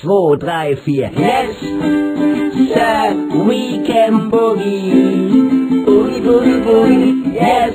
zwei, drei, vier. Yes, sir, we can boogie. Boogie, boogie, boogie. Yes,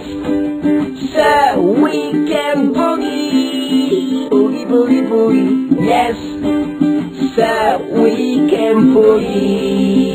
sir, we can boogie. Boogie, boogie, boogie. Yes, sir, we can boogie.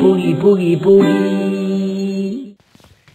Boogie, boogie, boogie.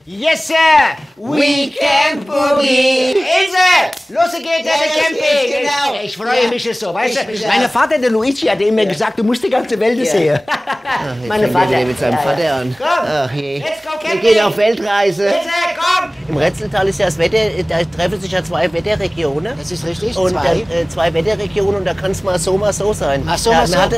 Yes, sir! We can boogie! Ilse! Los geht's, ja, der Camping! genau. Ich, ich freue Ja. mich so, weißt Ich du? Mein. Vater, der Luigi, hat immer gesagt, du musst die ganze Welt sehen. Meine fängt er Vater. mit seinem Vater an. Komm! Ach je. Let's go Wir gehen auf Weltreise. Ilse, komm! Im Retzeltal ist ja das Wetter, da treffen sich ja zwei Wetterregionen. Das ist richtig, Und zwei. Dann, äh, zwei Wetterregionen und da kann es mal so, mal so sein. Ach so, ja, mal so. Hatte,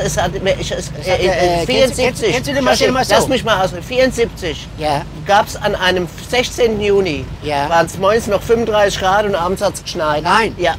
es hatte, ich, es, hatte, äh, äh, äh, kennst 74. kennst- kennst du den Marcel Lass- mich mal aus. 74 Ja. gab es an einem 16. Juni, Ja. waren es morgens noch 35 Grad und abends hat es geschneit. Nein. Ja.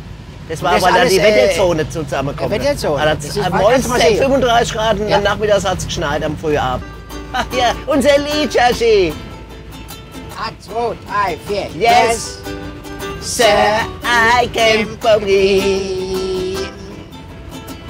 Das war, das weil da die äh, Wetterzone zusammenkommt. der Wetterzone. Also, am kannst morgens du mal sehen. 35 Grad und Ja. nachmittags hat es geschneit am Frühabend. Ach ja, unser Lied, Joshi. Eins, zwei, drei, vier. Yes, sir, I can boogie.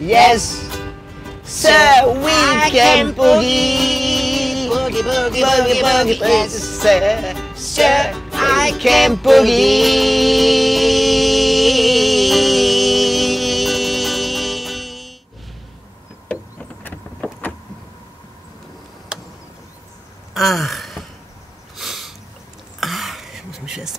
Yes, sir, we can boogie. Boogie, boogie, Boogie, boogie, boogie, yes. sir, sir, I can boogie.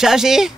Shashi?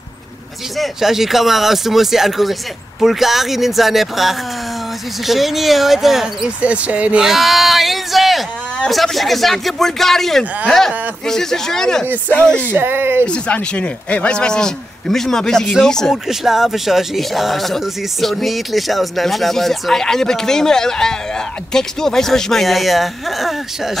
Was ist denn? Shashi, komm mal raus, du musst dir angucken. Bulgarien in seiner Pracht. Ah, was ist so schön hier heute? Ah, ist das schön hier. Ah, Ilse! Was hab ich dir gesagt in Bulgarien? Hä? Ist das Bulgarien schöne? ist so schön. Das ist eine schöne. Ey, weißt du was? Ich, wir müssen mal ein Ich bisschen hab so genießen. gut geschlafen, Shashi. Ich auch, Ach, so. du siehst so Ich niedlich aus in deinem Ja, das Schlafanzug. eine, bequeme äh, äh, Textur, weißt du, was ich meine? Ja, ja. Ach, Shashi.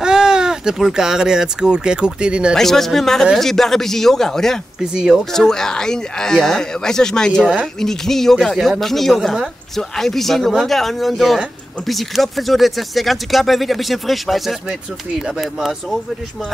Ah, der Bulgare, der hat's gut. Gell? Guck dir die Natur Weißt du, was wir machen? Ein bisschen, machen ein bisschen Yoga, oder? Bisschen Yoga? So äh, ein, äh, Ja. weißt du, was ich meine? Ja. So in die Knie-Yoga, Ja, Knie-Yoga. mal. So ein bisschen Mach mal. runter und, und so. Ja. Und ein bisschen klopfen, so, dass, der ganze Körper wird ein bisschen frisch, weißt Das du? wird zu viel, aber mal so würde ich mal.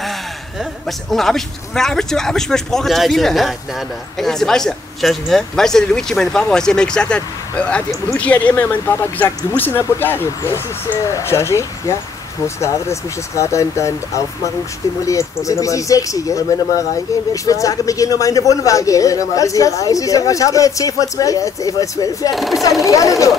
Was, habe ich, hab ich, hab ich versprochen zu Nein, viel, nein, ne? nein, nein, nein. Ey, nein, nein. weißt du? Du weißt ja, der Luigi, mein Papa, was er mir gesagt hat, äh, hat Luigi hat immer, mein Papa gesagt, du musst nach Bulgarien. Das ist, äh, Shashi? ja. Ich muss sagen, dass mich das gerade dein, dein Aufmachen stimuliert. Wollen Ist ein wir noch mal- bisschen sexy, gell? Wollen wir noch mal reingehen? wir Ich würde sagen, wir gehen nochmal in den Wohnwagen, Ja, gehen wir gell? noch mal ein Ganz, bisschen rein, ja, was haben wir jetzt, 10 vor 12? Ja, jetzt vor 12. Ja, du bist eine gerne so.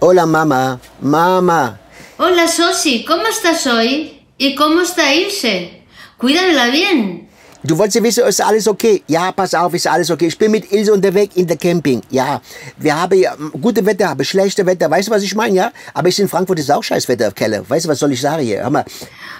Hola, Mama. Mama. Hola Sosi, ¿cómo estás hoy? ¿Y cómo está Ilse? Cuídala bien. Du wolltest ja wissen, ist alles okay? Ja, pass auf, ist alles okay. Ich bin mit Ilse unterwegs in der Camping. Ja, wir haben ja gute Wetter, haben schlechte Wetter. Weißt du, was ich meine? Ja, aber ist in Frankfurt ist auch scheiß Wetter, Keller. Weißt du, was soll ich sagen hier? Hör mal.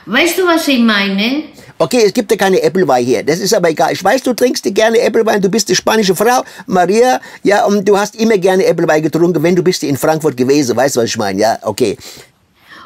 Weißt du, was ich meine? Okay, es gibt ja keine Äppelwein hier. Das ist aber egal. Ich weiß, du trinkst gerne Äppelwein. Du bist eine spanische Frau, Maria. Ja, und du hast immer gerne Äppelwein getrunken, wenn du bist in Frankfurt gewesen. Weißt du, was ich meine? Ja, okay.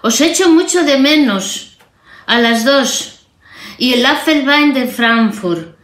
Os echo mucho de menos. A las dos. Y el Apfelwein de Frankfurt.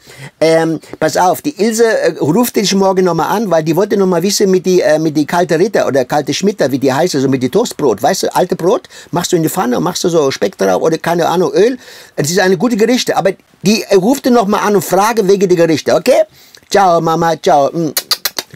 Ähm, pass auf, die Ilse äh, ruft dich morgen nochmal an, weil die wollte nochmal wissen mit die, äh, mit die kalte Ritter oder kalte Schmitter, wie die heißt, also mit die Toastbrot. Weißt du, alte Brot, machst du in die Pfanne, machst du so Speck drauf oder keine Ahnung, Öl. Das ist eine gute Gerichte, aber die äh, ruft dich nochmal an und frage wegen der Gerichte, okay? Ciao, Mama, ciao. Mm.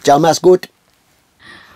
Ciao, mach's gut.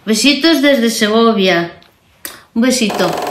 Besitos desde Segovia. Un besito.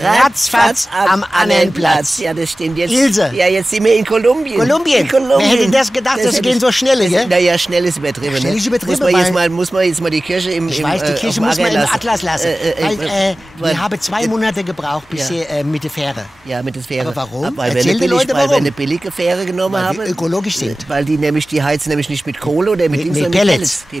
Ratzfatz am anderen Platz. Ja, das stimmt. Jetzt, Ilse. Ja, jetzt sind wir in Kolumbien. Kolumbien. In Kolumbien. Wer hätte das gedacht, dass sie gehen so schnell, gell? Naja, schnell ist übertrieben. Schnell ne? ist übertrieben, Muss man, jetzt mal, muss man jetzt mal die Kirche im Ich im, weiß, die äh, Kirche muss man im Atlas lassen. Äh, äh, weil, äh, weil- wir haben zwei Monate gebraucht bis Ja. hier, äh, mit der Fähre. Ja, mit der Fähre. Aber warum? Weil wir, billig, Leuten weil wir warum. eine billige Fähre genommen Weil haben. wir ökologisch sind. Weil die nämlich, die heizen nämlich nicht mit Kohle oder mit, Mit- mit Pellets. Die,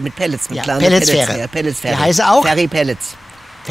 mit Pellets. Mit kleinen Pelletsfähre. Pelletsfähre. Die heißen auch? Ferry Pellets.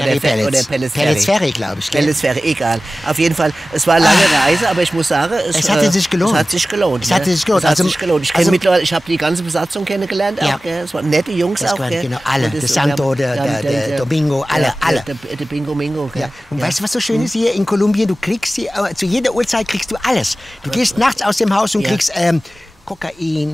Ferry Pellets. Oder Pellets Pellets Ferry, glaub ich, gell? Pellets Ferry, egal. Auf jeden Fall, es war eine lange Reise, aber ich muss sagen, es, Es hatte äh, sich gelohnt. Es hat sich gelohnt. Es ne? sich gelohnt. Es hat Also- sich gelohnt. Ich, also- ich habe die ganze Besatzung kennengelernt. Ja. Auch, gell? Es waren nette Jungs Das auch. gell? genau alle. Der Santo, der- haben- der- der Domingo, alle, alle. Der, der, der Bingo Mingo. gell? Ja. Und weißt du, was so schön ist hier in Kolumbien? Du kriegst äh, zu jeder Uhrzeit kriegst du alles. Du gehst nachts aus dem Haus und kriegst ähm, Kokain,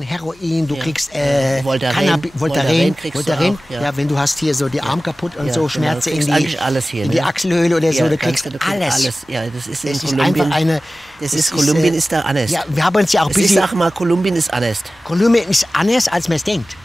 Heroin, du kriegst äh, Voltaren. Cannabi- Voltaren Voltaren, kriegst du Voltaren. auch, ja. ja. wenn du hast hier so die Arm kaputt und Ja, so genau, Schmerzen du in kriegst die, alles hier, in ne? die Achselhöhle oder so, Ja, du kriegst genau, alles. alles. Ja, das ist in Das ist Kolumbien. einfach eine. das das ist Kolumbien äh, ist da anders. Ja, wir haben uns ja auch ein bisschen. sag mal, Kolumbien ist anders. Kolumbien ist anders, als man es denkt.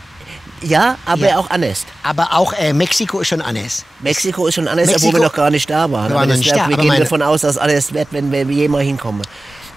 Ja, aber Ja. auch anders. Aber auch äh, Mexiko ist schon anders. Mexiko ist schon anders, Mexiko- obwohl wir noch gar nicht da waren. Wir waren nicht da, wir gehen davon aus, dass alles wird, wenn wir je mal hinkommen.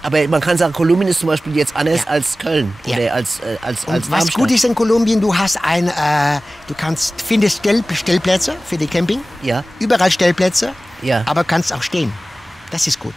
Aber man kann sagen, Kolumbien ist zum Beispiel jetzt anders Ja. als Köln Ja. oder als, äh, als, Und als was Darmstadt. gut ist in Kolumbien, du hast ein, äh, du kannst, findest Stell Stellplätze für die Camping. Ja. Überall Stellplätze. Ja. Aber kannst auch stehen. Das ist gut.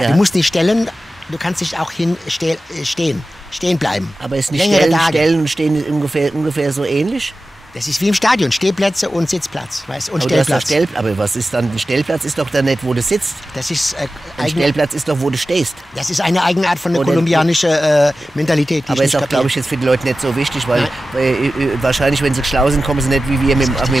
Ja. Du musst nicht stellen, du kannst dich auch hin äh, stehen, stehen bleiben. Aber ist nicht Längere Stellen, Tage. Stellen und Stehen ungefähr, ungefähr so ähnlich? Das ist wie im Stadion, Stehplätze und Sitzplatz, weißt und Aber, du hast Stellplatz. Stell, aber was ist dann? Ein Stellplatz ist doch dann nicht, wo du sitzt. das ist äh, Ein eigene, Stellplatz ist doch, wo du stehst. das ist eine Eigenart von der Oder- kolumbianische äh, Mentalität. Aber ist auch, glaube ich, jetzt für die Leute nicht so wichtig, weil, äh, äh, wahrscheinlich, wenn sie schlau sind, kommen sie nicht wie wir mit, dem- mit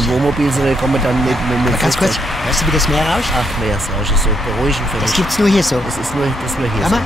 dem Wohnmobil, sondern kommen dann mit, mit, mit ganz kurz, weißt du, wie das Meer rauscht? Ach, Meeresrausch ist so beruhigend für Das mich. gibt's nur hier so. Das ist nur, das ist nur hier Hör so.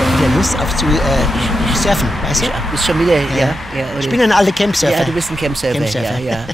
Mal. Ich hab schon wieder Lust auf zu äh, surfen, weißt du? Ach, bist schon wieder, ja. ja, Ich bin ein alter Campsurfer. ja, du bist ein Campsurfer. Campsurfer. Ja, ja.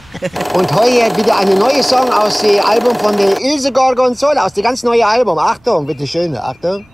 Und heute wieder eine neue Song aus dem Album von der Ilse Gorgonzola, aus dem ganz neuen Album. Achtung, bitte schön, Achtung.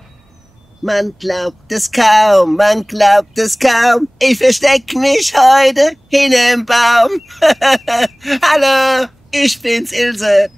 Man glaubt es kaum, man glaubt es kaum. Ich versteck mich heute hinterm Baum. Hallo, ich bin's, Ilse.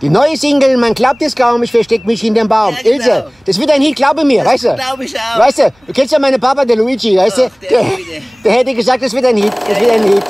Die neue Single, man glaubt es kaum, ich versteck mich hinterm Baum. Ja, genau. Ilse, das wird ein Hit, glaube mir, weißt du? glaub ich auch. Weißt du, du kennst ja meinen Papa, der Luigi, weißt du? Ach, der Der, der hätte gesagt, das wird ein Hit, das wird ein Hit.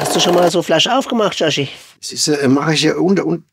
Hast du schon mal so Flasche aufgemacht, Joshi? Das ist, äh, mache ich ja unter, und,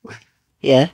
Ja.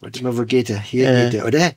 warte mal, wo geht er? Hier Äh. geht er, oder?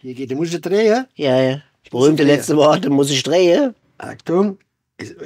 Hier geht er, muss ich drehen? Ja, ja. Berühmte letzte Worte, muss ich drehen? Achtung.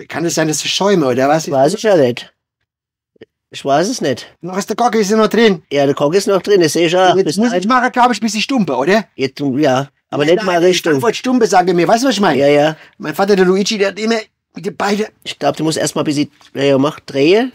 Kann es sein, dass ich schäume, oder was? Weiß ich ja nicht. Ich weiß es nicht. Noch ist der Gocke, ist er noch drin. Ja, der Kock ist noch drin, das sehe ich auch. Jetzt muss ich machen, glaube ich, bis ich stumpe, oder? Jetzt, ja, aber nicht mal Richtung. Frankfurt Stumpe, sage mir. Weißt du, was ich meine? Ja, ja. Mein Vater, der Luigi, der hat immer mit den beiden... Ich glaube, du musst erstmal bis ich, ja, ja, mach, drehe.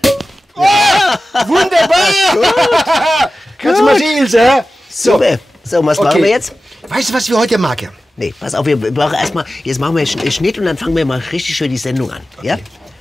Wunderbar! Kannst du mal sehen, Ilse? So, Super. So, was machen Okay. wir jetzt? weißt du, was wir heute machen? Nee, pass auf, wir brauchen erstmal, jetzt machen wir einen Schnitt und dann fangen wir mal richtig schön die Sendung an. Ja?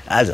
Also.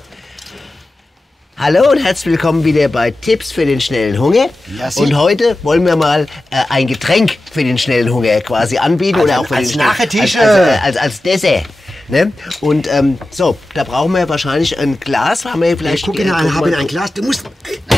Hallo und herzlich willkommen wieder bei Tipps für den schnellen Hunger. Sie. und heute wollen wir mal äh, ein Getränk für den schnellen Hunger quasi anbieten Als- oder auch für als den Nachtisch, als, als, äh. als, als Dessert. Ne? Und ähm, so, da brauchen wir wahrscheinlich ein Glas. Haben wir vielleicht? Ich gucke habe mal. ein Glas. Du musst.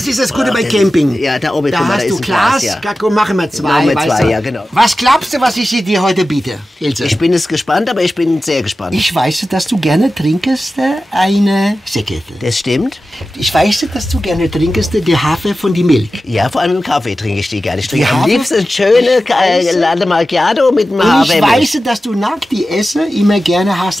Das ist das Gute bei Camping. ja, da oben, Da hast du Glas. Glas, ja. Gott, machen wir zwei. Machen wir zwei, ja, genau. Was glaubst du, was ich dir heute biete, Ilse? Ich bin es gespannt, aber ich bin sehr gespannt. Ich weiß, dass du gerne trinkst äh, eine Säcke. das stimmt. Ich weiß, dass du gerne trinkst die Hafer von die Milch. Ja, vor allem im Kaffee trinke ich die gerne. Ich trinke Die am Hafer- liebsten schöne äh, Latte Macchiato mit einem Und ich weiß, dass du nach die Esse immer gerne hast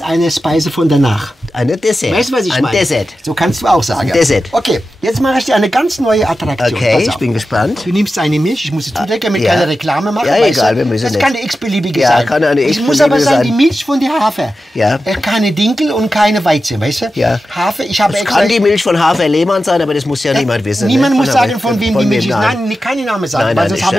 eine Speise von danach. Eine Dessert. Weißt du, was ich Ein meine? Dessert. So kannst du auch sagen. Ein Dessert. Okay, jetzt mache ich dir eine ganz neue Attraktion. Okay, ich bin gespannt. Du nimmst eine Milch, ich muss sie zudecken, mit ja. keine Reklame machen. Ja, egal, du? wir müssen Das nicht. kann eine x-beliebige Ja, sein. kann eine Es muss aber sein. die Milch von der Hafer. Ja. Äh, Keine Dinkel und keine Weizen, weißt du? Ja. Hafer, ich habe Es extra... kann die Milch von Hafer Lehmann sein, aber das muss ja niemand wissen. Niemand ne? muss Von sagen, der- von wem die Milch ist. Nein, nicht- keine Name sagen. Nein, weil nein, sonst ich-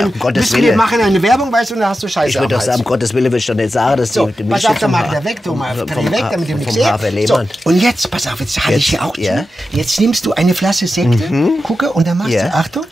haben, um Gottes müssen wir Willen. machen eine Werbung, weißt du, und dann hast du Scheiße Ich würde doch sagen, um Gottes Willen würde ich doch nicht sagen, dass So, die, die pass Milch auf, dann vom macht Ha- er weg, du mal, weg, damit du nichts So, Lehmann. und jetzt, pass auf, jetzt halte ich hier auch. Ja. Jetzt nimmst du eine Flasche Sekte, gucke, und dann machst Ja. du, Achtung,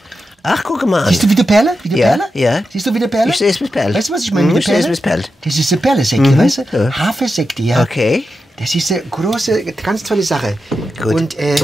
Ach, guck mal an. Siehst du wie die Perle? Wie die Ja, Perle? ja. Siehst du wie die Perle? Ich sehe es mit Perle. Weißt du, was ich meine Mhm, ich sehe es Perle? mit Perle. Das ist eine Perlesekte, weißt du? ja. Hafersekte, ja. Okay. Das ist eine große, ganz tolle Sache. Gut. Und äh,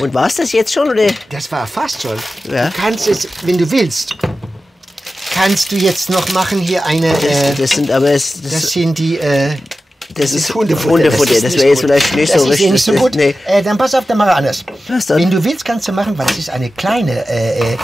Und war es das jetzt schon, oder? das war fast schon. Ja. Du kannst es, wenn du willst, kannst du jetzt noch machen hier eine, Das, äh, das sind aber... Es, das, das sind die, äh, das ist Hundefutter. Hundefutter. Das, ist wäre jetzt vielleicht nicht das so ist richtig. nicht so das- gut. Nee. Äh, dann pass auf, dann mach anders. Was dann? Wenn du willst, kannst du machen, weil das ist eine kleine, äh,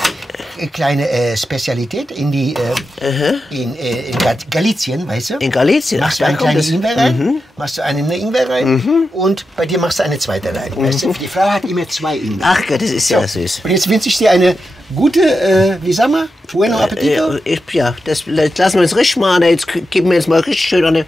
äh, kleine äh, Spezialität in die, äh, in, äh, in Gal- Galizien, weißt du? In Galizien? Machst du einen kleinen das- Ingwer rein, machst du einen Ingwer rein und bei dir machst du eine zweite rein. Weißt du? Die Frau hat immer zwei Ingwer. Ach Gott, das ist ja süß. Und jetzt wünsche ich dir eine gute, äh, wie sagen wir, Bueno Appetito. Äh, ich, ja, das, das lassen wir uns richtig machen. Jetzt geben wir jetzt mal richtig schön eine.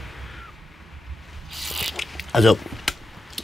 Also,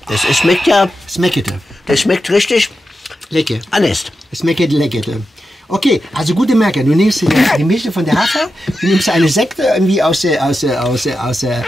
das es schmeckt ja, Smeckete. das schmeckt richtig Lecker. anders. Smeckete, leckerte. Okay, also gute Merke. Du nimmst die, Mische von der Hafer, du nimmst eine Sekte irgendwie aus der, aus der, aus der, aus der,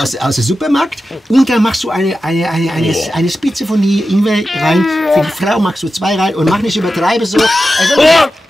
aus aus der Supermarkt und dann machst du eine, eine, eine, eine, eine Spitze von die Ingwer rein. Für die Frau machst du zwei rein und mach nicht übertreibe so. Also,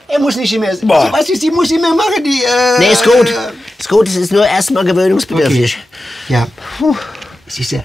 er muss nicht immer, was ist, die muss immer machen, die, äh, Nee, ist gut. Ist gut, es ist nur erstmal gewöhnungsbedürftig. Ja. Puh. Es ist ja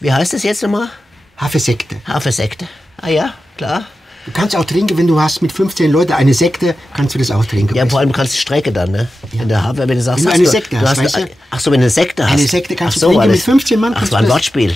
Wie heißt das jetzt nochmal? Hafersekte. Hafersekte. Ah ja, klar. Du kannst auch trinken, wenn du hast mit 15 Leuten eine Sekte, kannst du das auch trinken. Ja, vor allem kannst du Strecke dann, ne? Wenn der Hafer, wenn du sagst, Wenn du hast eine Sekte du hast, weißt du? Ach so, wenn du eine Sekte hast. Eine Sekte kannst Ach du trinken, war mit das- 15 Mann Ach, das war du ein das- Wortspiel.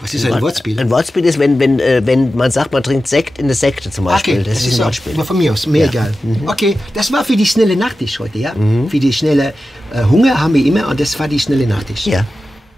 Was ist ein Wortspiel? Ein Wortspiel ist, wenn, wenn, äh, wenn man sagt, man trinkt Sekt in der Sekte zum Beispiel. Okay, das, ist ein Wortspiel. aber von mir aus, mir egal. Okay, das war für die schnelle Nachtisch heute, ja? Für die schnelle äh, Hunger haben wir immer und das war die schnelle Nachtisch. Ja,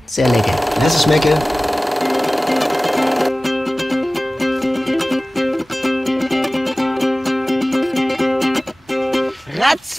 sehr lecker. Lass es schmecken.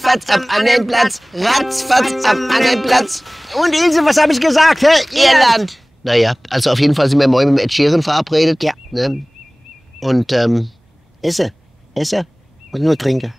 Ratzfatz am anderen Platz, ratzfatz am anderen Platz. Und Ilse, was habe ich gesagt, hä? Irland. Naja, also auf jeden Fall sind wir morgen mit dem Ed Sheeran verabredet. Ja. Ne? Und, ähm, Esse, esse und nur trinke.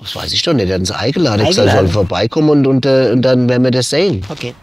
das weiß ich doch nicht, er hat uns eingeladen. Eingeladen. soll vorbeikommen und, und, äh, und dann werden wir das sehen. Okay.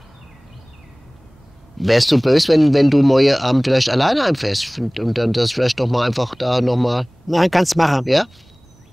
Wärst du böse, wenn, wenn du morgen Abend vielleicht alleine heimfährst und, und dann das vielleicht doch mal einfach da nochmal, Nein, kannst machen. ja?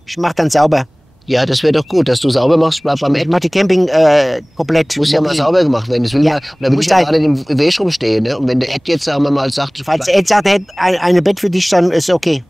Ich mach dann sauber. Ja, das wäre doch gut, dass du sauber machst, bleib beim Ich Ed. mach die Camping äh, komplett. Muss ja mal sauber gemacht werden. Das will Ja, man, und da will muss ich ja gar nicht im Weg rumstehen. Ne? Und wenn der Ed jetzt, sagen wir mal, sagt, Falls Ed sagt, er hätte ein, eine Bett für dich, dann ist okay.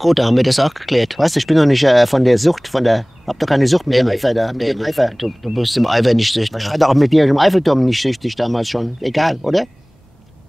gut, da haben wir das auch geklärt. Weißt du, ich bin noch nicht äh, von der Sucht, von der, hab doch keine Sucht mit dem Eifer da, mit nee, dem. Eifer. Du, du bist im Eifer nicht süchtig. Ich Ja. hatte auch mit dir im Eiffelturm nicht süchtig damals schon. Egal, oder?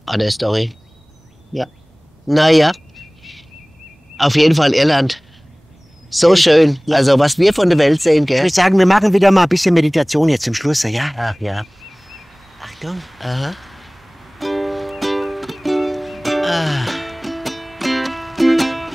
Andere Story. Ja. Naja. Auf jeden Fall Irland. So schön. Also, was wir von der Welt sehen, Ich gell? würde sagen, wir machen wieder mal ein bisschen Meditation jetzt zum Schluss, ja? Ach ja. Achtung. Aha.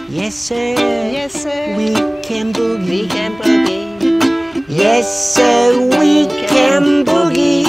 Yes, sir. Yes, sir. We can boogie. We can boogie. Yes, sir. We can boogie.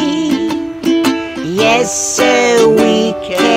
Yes, sir. We can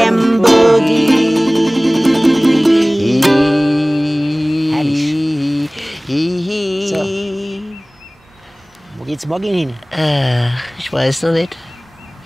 Wo geht's morgen hin? Äh, ich weiß noch nicht.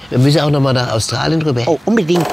Wir müssen auch noch mal nach Australien rüber. Oh, unbedingt.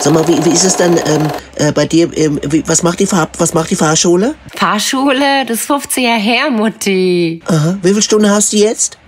Sag mal, wie, wie ist es dann ähm, äh, bei dir? Ähm, wie, was, macht die Fahr was macht die Fahrschule? Fahrschule, das ist 15 Jahre her, Mutti. Aha. Wie viele Stunden hast du jetzt?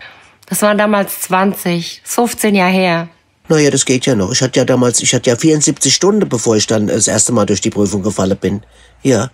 Das waren damals 20. Das ist 15 Jahre her. Naja, das geht ja noch. Ich hatte ja damals, ich hatte ja 74 Stunden, bevor ich dann das erste Mal durch die Prüfung gefallen bin. Ja.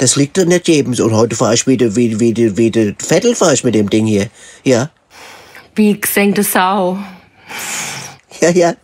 Das liegt doch nicht jedem. Und heute fahre ich wieder, wie, wie, wie, wie der Vettel fahre ich mit dem Ding hier. Ja. Wie gesenkte Sau. Ja, ja.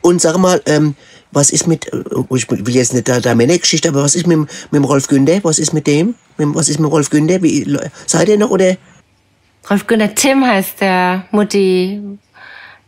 Und sag mal, ähm, was ist mit, äh, ich will jetzt nicht da, da Männergeschichte, aber was ist mit, mit dem Rolf Günther? Was ist mit dem? Was ist mit Rolf Günther? Wie, seid ihr noch oder? Rolf Günther Tim heißt der, Mutti.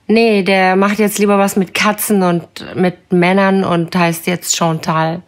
Nee, der macht jetzt lieber was mit Katzen und mit Männern und heißt jetzt Chantal.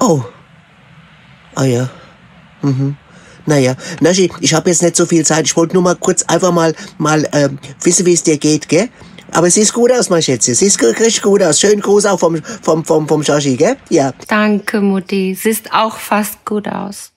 Oh. Ah ja. Mhm. Naja, Naschi, ich habe jetzt nicht so viel Zeit. Ich wollte nur mal kurz einfach mal, mal ähm, wissen, wie es dir geht, gell? Aber siehst gut aus, mein Schätzchen. Siehst gu- richtig gut aus. Schönen Gruß auch vom, vom, vom, vom Shashi, gell? Ja. Danke, Mutti. Siehst auch fast gut aus.